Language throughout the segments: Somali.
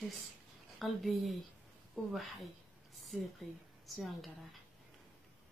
his qalbigay ubaxay siiqay siwaan garaac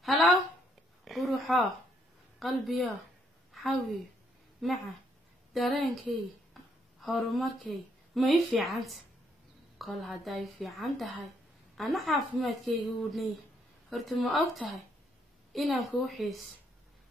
halow quruxoo qalbiyo xawi maca dareenkay horumarkay ma i fiicanta kol hadday fiican tahay ana caafimaadkayga wuu dhanyahay horta ma og tahay inaan kugu xiisi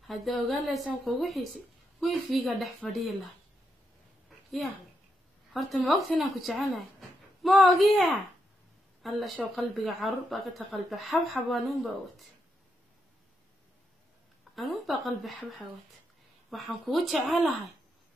haddaa ogaan kugu xiisi weyfiga dhex fadhiyi lahay ya horta ma ogta inaan ku jecelahay ma ogiya alla show qalbiga carruur baa ka ta qalbi xabxab anuunbaa wata anuunbaa qalbi xabxab wata waxaan kugu jecelahay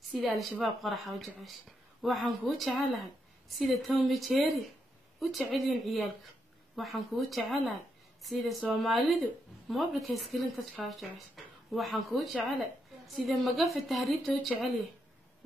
sida al-shabaab qaraxa u jecesha waxaan kugu jecelahay sida tombi jeeri u jecelyihin ciyaalku. Waxaan kugu jecelahay sida soomaalidu moobilka iskilin tajkaa u jecesha waxaan kugu jecelahay sida magafa tahriibta u jecelyahay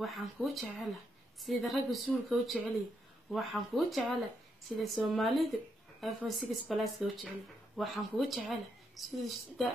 waxaan kugu jecelahay sida ragga suulka u jecelyahay waxaan kugu jecelahay sida soomaalidu iphone six balaska u jecelyahay waxaan kugu sida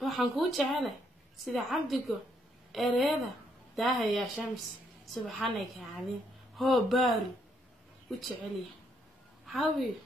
waxaan kugu jecelahay sida cabdigo ereyada daahayaa shams. Subxaanaka caliim hoo baaru u jecelyahay xaawiyo